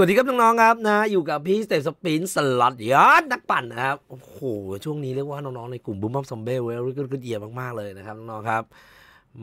วัสดีครับน้องๆครับนะอยู่กับพี่สเตปสปินสลัดยอดนักปั่นนะครับโอ้โหช่วงนี้เรียกว่าน้องๆในกลุ่มบูมบัมซอมเบ้เวลก็เดียมากๆเลยนะครับน้องๆครับ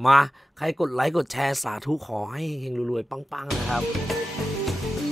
มาใครกดไลค์กดแชร์สาธุขอให้เฮงรวยๆปังๆนะครับ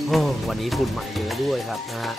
โอ้วันนี้ทุนใหม่เยอะด้วยครับนะฮะ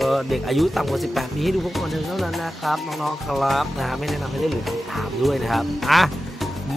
ก็เด็กอายุต่ำกว่า 18 ปีให้ดูพวกคนหนึ่งเท่านั้นนะครับน้องๆครับนะฮะไม่แนะนำให้เล่นหรือทำตามด้วยนะครับอะ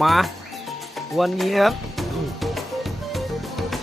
มาวันนี้ครับ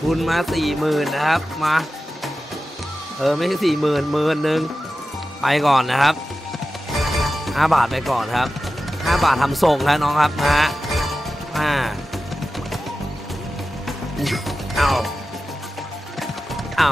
ทุนมาสี่หมื่นนะครับ มา เออ ไม่ใช่สี่หมื่นหมื่นหนึ่งไปก่อนนะครับห้าบาทไปก่อนครับห้าบาททำส่งครับน้องครับนะฮะอ่าเอาเอา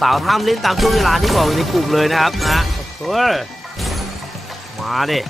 สาวถ้ำเล่นตามช่วงเวลาที่บอกในกลุ่มเลยนะครับนะเฮ้ยมาดิ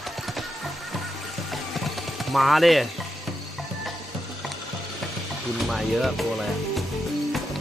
มาดิ คุณมาเยอะตัวอะไร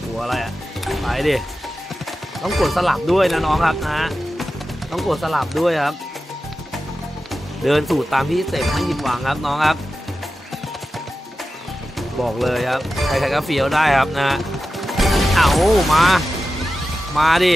ตัวอะไรอะไปดิต้องกดสลับด้วยนะน้องครับนะต้องกดสลับด้วยครับ เดินสูตรตามที่เต็ปไม่ผิดหวังครับน้องครับ บอกเลยครับใครๆก็เฟี้ยวได้ครับนะเอามา มาดิ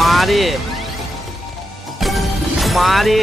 มาดิ มาดิ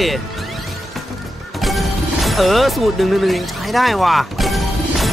เออสูตรหนึ่งหนึ่งหนึ่งยังใช้ได้ว่ะ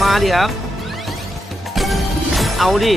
มาดิครับ เอาดิ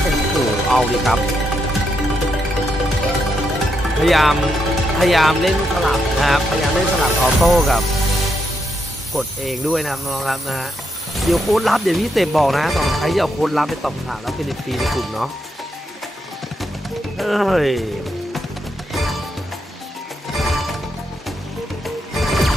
โอ้โหเอาดิครับ พยายามพยายามเล่นสลับนะครับ พยายามเล่นสลับ auto กับ กดเองด้วยนะครับน้องครับนะฮะเดี๋ยวโค้ดลับเดี๋ยวพี่เต็มบอกนะสำหรับใครที่เอาโค้ดลับไปตอบคำถามแล้วเป็นฟรีในกลุ่มเนาะเอ้ย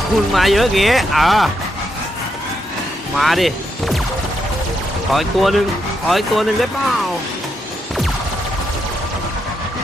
คุณมาเยอะเงี้ยอ่า มาดิขออีกตัวหนึ่งขออีกตัวหนึ่งได้เปล่า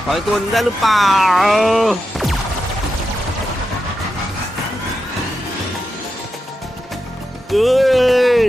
ขออีกตัวหนึงได้หรือเปล่าเอ้ย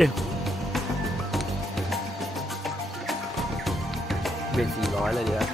เบนสี่ร้อยเลยเดี๋ยว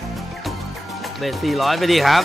เบนสี่ร้อยไปดิครับ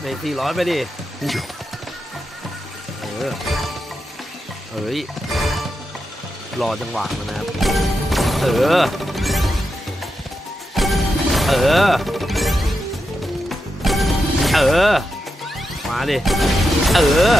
เบนสี่ร้อยไปดิเออ เฮ้ย รอจังหวะมันนะครับ เออ เออ เออ มาดิ เออ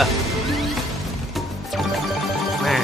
แม่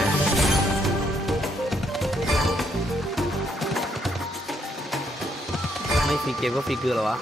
ไม่ฟรีเกมก็ฟรีเกลือหรอวะ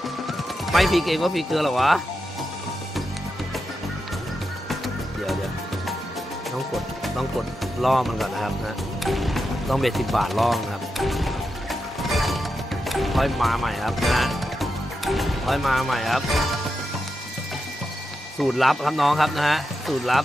ไม่ฟรีเกมก็ฟรีเกลือหรอวะ เดี๋ยวเดี๋ยวต้องกด ต้องกดล่อมันก่อนนะครับนะต้องเบ็ดสิบบาทล่อครับค่อยมาใหม่ครับนะฮะค่อยมาใหม่ครับ สูตรลับครับน้องครับนะฮะสูตรลับ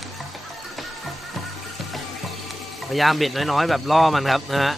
พยายามเบ็ดน้อยๆ แบบล่อมันครับนะฮะ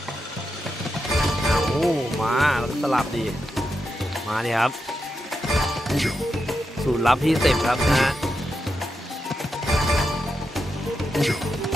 เอามาแล้วสลับดีมาดิครับ สูตรลับที่เต็มครับนะฮะ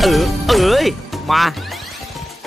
เออ เอ้ย มา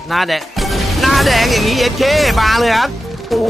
หน้าแดง หน้าแดงอย่างนี้เอเคมาเลยครับ โอ้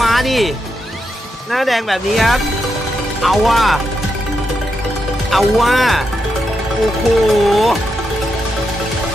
มาดิ หน้าแดงแบบนี้ครับ เอาว่า เอาว่า โอ้โห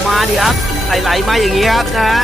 มาดิครับ ไหลๆมาอย่างนี้ครับนะฮะ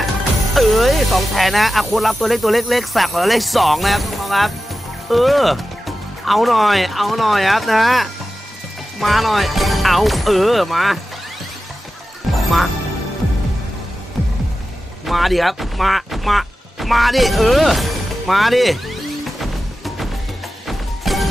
เอ้ยสองแผนนะอะคนรับตัวเลขตัวเลขเลขสักแล้วเลขสองนะครับน้องครับ เออ เอาหน่อย เอาหน่อยครับนะฮะ มาหน่อย เอาเออมา มา มาดิครับ มา มา มาดิ เออ มาดิ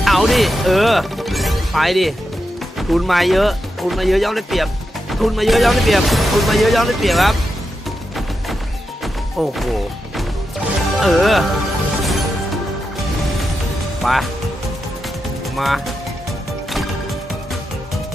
เอาดิ เออ ไปดิ ทุนมาเยอะ ทุนมาเยอะย่อมได้เปรียบ ทุนมาเยอะย่อมได้เปรียบ ทุนมาเยอะย่อมได้เปรียบครับ โอ้โห เออ ไป มา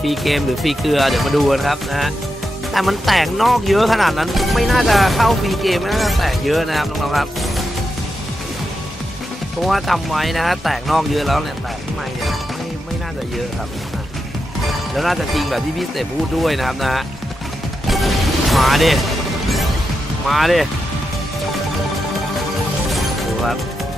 ฟรีเกมหรือฟรีเกลือเดี๋ยวมาดูกันครับนะฮะแต่มันแตกนอกเยอะขนาดนั้นไม่น่าจะเข้าฟรีเกมไม่น่าจะแตกเยอะนะครับน้องๆครับเพราะว่าจำไว้นะฮะแตกนอกเยอะแล้วเนี่ยแตกข้างในเนี่ยไม่ไม่น่าจะเยอะครับแล้วน่าจะจริงแบบที่พี่เตปพูดด้วยนะครับนะฮะมาดิมาดิดูครับ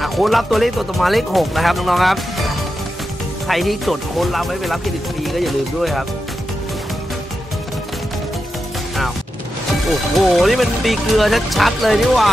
อะโค้ดรับตัวเลขตัวต่อมาเลขหกนะครับน้องๆครับ ใครที่จดโค้ดเราไม่ไปรับเครดิตฟรีก็อย่าลืมด้วยครับอ้าวโอ้โห นี่มันปีเกลือชัดๆเลยนี่ว่า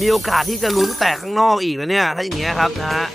มีโอกาสที่จะลุ้นแตกข้างนอกอีกนะเนี่ย ถ้าอย่างเงี้ยครับนะฮะ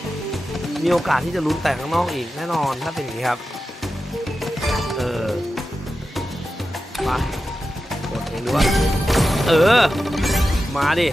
มีโอกาสที่จะลุ้นแตกข้างนอกอีกแน่นอนถ้าเป็นอย่างนี้ครับ เออมากดเองด้วยเออ มาดิ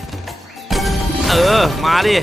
เออ มาดิ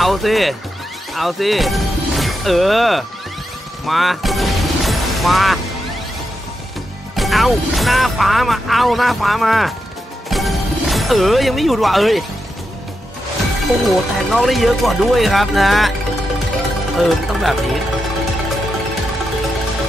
เอาสิ เอาสิ เออ มา มา เอาหน้าฟ้ามา เอาหน้าฟ้ามา เออ ยังไม่หยุดว่ะเอ้ย โอ้โห แตกนอกได้เยอะกว่าด้วยครับนะ เออมันต้องแบบนี้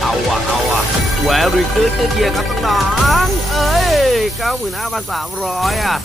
เอาว่ะ เอาว่ะแหวริกเกอร์เกียร์ครับน้องเอ้ยเก้าหมื่นห้าพันสามร้อยอะ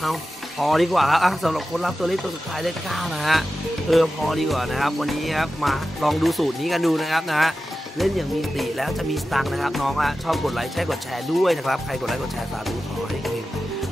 เอา พอดีกว่าครับสำหรับคนรับตัวเลขตัวสุดท้ายเลขเก้านะฮะเออพอดีกว่านะครับ วันนี้ครับมาลองดูสูตรนี้กันดูนะครับนะฮะเล่นอย่างมีสติแล้วจะมีสตังค์นะครับน้องอะชอบกดไลค์ใช่กดแชร์ด้วยนะครับใครกดไลค์กดแชร์สาธุขอให้เอง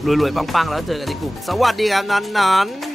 รวยๆปังๆ แล้วเจอกันในกลุ่ม สวัสดีครับนันนันๆ